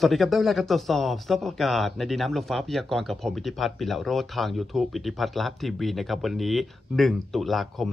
สวัสดีครับได้เวลาการตรวจสอบสภาพอากาศในดินน้ำลมฟ้าพยากรณ์กับผมอิทธิพัฒน์ปิละโรธทาง YouTube อิทธิพัฒน์ลับทีวีนะครับวันนี้ 1 ตุลาคม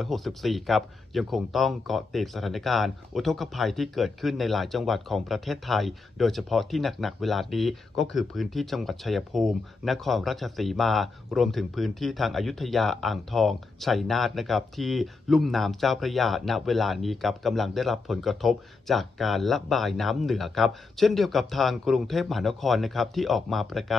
2564 ครับ ยังคงต้องเกาะติดสถานการณ์ อุทกภัยที่เกิดขึ้นในหลายจังหวัดของประเทศไทย โดยเฉพาะที่หนักๆเวลานี้ก็คือพื้นที่จังหวัดชัยภูมิ นครราชสีมา รวมถึงพื้นที่ทางอายุทยาอ่างทองชัยนาทนะครับที่ลุ่มน้ำเจ้าพระยาณเวลานี้ครับกำลังได้รับผลกระทบจากการระบายน้ำเหนือครับ เช่นเดียวกับทางกรุงเทพมหานครนะครับที่ออกมาประก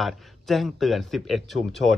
าศแจ้งเตือน 11 ชุมชน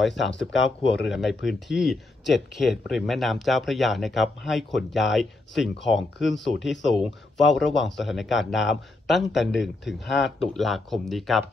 239 ครัวเรือนในพื้นที่ 7 เขตริมแม่น้ำเจ้าพระยานะครับ ให้ขนย้ายสิ่งของขึ้นสู่ที่สูง เฝ้าระวังสถานการณ์น้ำตั้งแต่ 1 ถึง 5 ตุลาคมนี้ครับ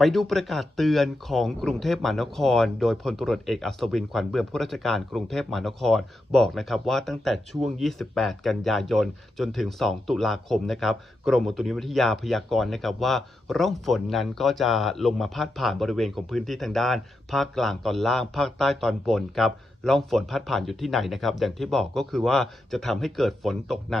ไปดูประกาศเตือนของกรุงเทพมหานคร โดยพลตรวจเอกอัศวินขวัญเบืองผู้ราชการกรุงเทพมหานคร บอกนะครับว่าตั้งแต่ช่วง 28 กันยายน จนถึง 2 ตุลาคมนะครับ กรมอุตุนิยมวิทยาพยากรณ์นะครับว่า ร่องฝนนั้นก็จะลงมาพาดผ่านบริเวณของพื้นที่ทางด้าน ภาคกลางตอนล่าง ภาคใต้ตอนบนครับร่องฝนพัดผ่านอยู่ที่ไหนนะครับอย่างที่บอกก็คือว่าจะทำให้เกิดฝนตกหนั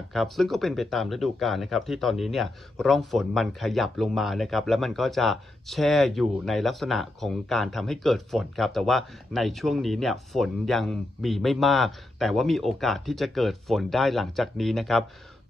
กครับซึ่งก็เป็นไปตามฤดูกาลนะครับที่ตอนนี้เนี่ยร่องฝนมันขยับลงมานะครับแล้วมันก็จะแช่อยู่ในลักษณะของการทำให้เกิดฝนครับแต่ว่าในช่วงนี้เนี่ยฝนยังมีไม่มาก แต่ว่ามีโอกาสที่จะเกิดฝนได้หลังจากนี้นะครับ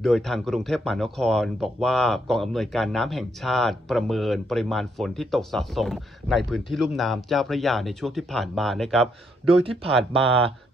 โดยทางกรุงเทพมหานคร บอกว่ากองอำนวยการน้ำแห่งชาติ ประเมินปริมาณฝนที่ตกสะสม ในพื้นที่ลุ่มน้ำเจ้าพระยาในช่วงที่ผ่านมานะครับ โดยที่ผ่านมา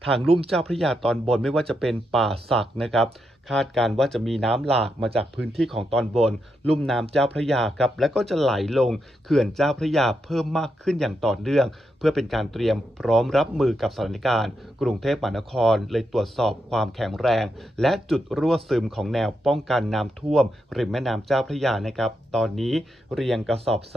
ทางลุ่มเจ้าพระยาตอนบนไม่ว่าจะเป็นป่าสักนะครับคาดการว่าจะมีน้ำหลากมาจากพื้นที่ของตอนบน ลุ่มน้ำเจ้าพระยาครับ และก็จะไหลลงเขื่อนเจ้าพระยาเพิ่มมากขึ้นอย่างต่อเนื่อง พื่อเป็นการเตรียมพร้อมรับมือกับสถานการณ์ กรุงเทพมหานครเลยตรวจสอบความแข็งแรง และจุดรั่วซึมของแนวป้องกันน้ำท่วม ริมแม่น้ำเจ้าพระยานะครับ ตอนนี้เรียงกระสอบท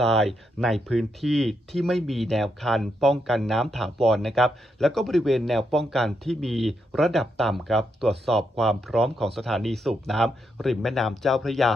รายในพื้นที่ที่ไม่มีแนวคันป้องกันน้ำถาวรนะครับ แล้วก็บริเวณแนวป้องกันที่มีระดับต่ำครับ ตรวจสอบความพร้อมของสถานีสูบน้ำริมแม่น้ำเจ้าพระยา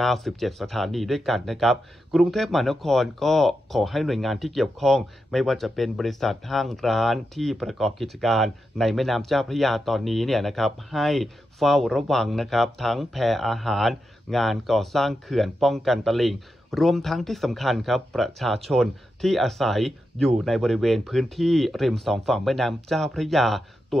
97 สถานีด้วยกันนะครับ กรุงเทพมหานครก็ขอให้หน่วยงานที่เกี่ยวข้อง ไม่ว่าจะเป็นบริษัทห้างร้านที่ประกอบกิจการในแม่น้ำเจ้าพระยาตอนนี้เนี่ยนะครับให้เฝ้าระวังนะครับ ทั้งแพรอาหาร งานก่อสร้างเขื่อนป้องกันตลิ่ง รวมทั้งที่สำคัญครับประชาชนที่อาศัยอยู่ในบริเวณพื้นที่ริมสองฝั่งแม่น้ำเจ้าพระยา ตร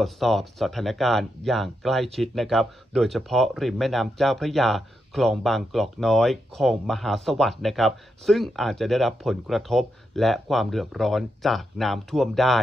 วจสอบสถานการณ์อย่างใกล้ชิดนะครับ โดยเฉพาะริมแม่น้ำเจ้าพระยาคลองบางกลอกน้อยคลองมหาสวัสด์นะครับ ซึ่งอาจจะได้รับผลกระทบและความเดือดร้อนจากน้ำท่วมได้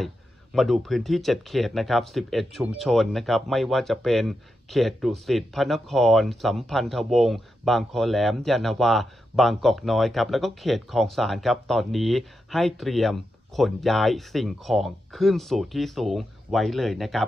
มาดูพื้นที่ 7 เขตนะครับ 11 ชุมชนนะครับ ไม่ว่าจะเป็น เขตดุสิตพระนคร สัมพันธวงศ์บางคอแหลมยานาวา บางกอกน้อยครับแล้วก็เขตคลองสารครับตอนนี้ให้เตรียมขนย้ายสิ่งของขึ้นสู่ที่สูงไว้เลยนะครับ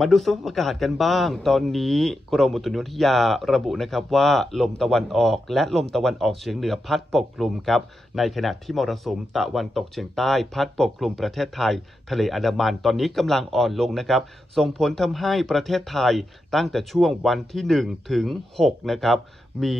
มาดูสภาพอากาศกันบ้าง ตอนนี้กรมอุตุนิยมวิทยาระบุนะครับว่าลมตะวันออกและลมตะวันออกเฉียงเหนือพัดปกคลุมครับ ในขณะที่มรสุมตะวันตกเฉียงใต้ พัดปกคลุมประเทศไทย ทะเลอันดามันตอนนี้กำลังอ่อนลงนะครับ ส่งผลทำให้ประเทศไทยตั้งแต่ช่วงวันที่ 1 ถึง 6 นะครับ มี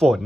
ฝน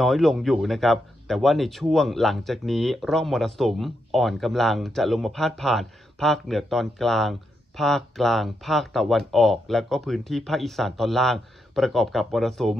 น้อยลงอยู่นะครับแต่ว่าในช่วงหลังจากนี้ร่องมรสุมอ่อนกำลังจะลงมาพาดผ่าน ภาคเหนือตอนกลาง ภาคกลาง ภาคตะวันออก และก็พื้นที่ภาคอีสานตอนล่าง ประกอบกับมรสุม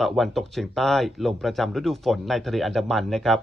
ตะวันตกเฉียงใต้ลมประจำฤดูฝนในทะเลอันดามันนะครับ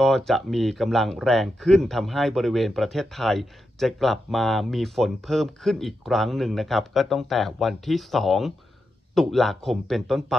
ก็จะมีกำลังแรงขึ้นทำให้บริเวณประเทศไทย จะกลับมามีฝนเพิ่มขึ้นอีกครั้งหนึ่งนะครับ ก็ตั้งแต่วันที่ 2 ตุลาคมเป็นต้นไป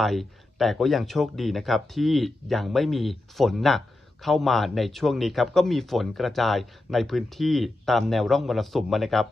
แต่ก็ยังโชคดีนะครับที่ยังไม่มีฝนหนักเข้ามาในช่วงนี้ครับก็มีฝนกระจายในพื้นที่ตามแนวร่องมรสุมมานะครับ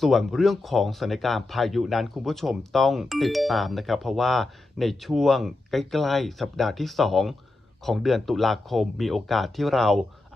ส่วนเรื่องของสถานการณ์พายุนั้นคุณผู้ชมต้องติดตามนะครับ เพราะว่าในช่วงใกล้ๆสัปดาห์ที่ 2 ของเดือนตุลาคมมีโอกาสที่เรา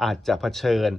อาจจะเผชิญ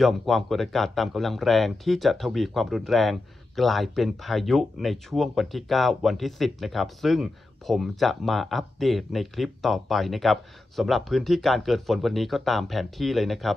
ย่อมความกดอากาศตามกำลังแรงที่จะทวีความรุนแรงกลายเป็นพายุในช่วงวันที่ 9 วันที่ 10 นะครับ ซึ่งผมจะมาอัปเดตในคลิปต่อไปนะครับสำหรับพื้นที่การเกิดฝนวันนี้ก็ตามแผนที่เลยนะครับ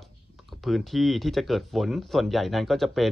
พื้นที่ที่จะเกิดฝนส่วนใหญ่นั้นก็จะเป็น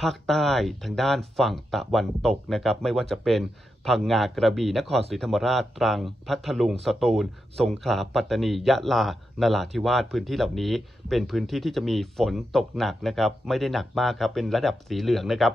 ภาคใต้ทางด้านฝั่งตะวันตกนะครับ ไม่ว่าจะเป็นพังงากระบี่นครศรีธรรมราชตรัง พัทลุงสตูล สงขลาปัตตานี ยะลานราธิวาสพื้นที่เหล่านี้ เป็นพื้นที่ที่จะมีฝนตกหนักนะครับ ไม่ได้หนักมากครับเป็นระดับสีเหลืองนะครับ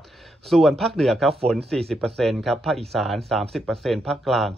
ส่วนภาคเหนือครับฝน 40%ครับภาคอีสาน 30%ภาคกลาง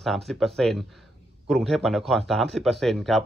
30%กรุงเทพมหานคร 30%ครับ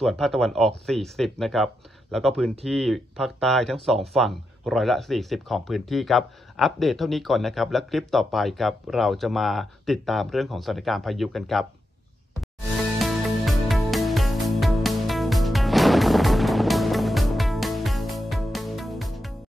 ส่วนภาคตะวันออก 40 นะครับ แล้วก็พื้นที่ภาคใต้ทั้งสองฝั่ง ร้อยละ 40 ของพื้นที่ครับ อัปเดตเท่านี้ก่อนนะครับ และคลิปต่อไปครับ เราจะมาติดตามเรื่องของสถานการณ์พายุกันครับ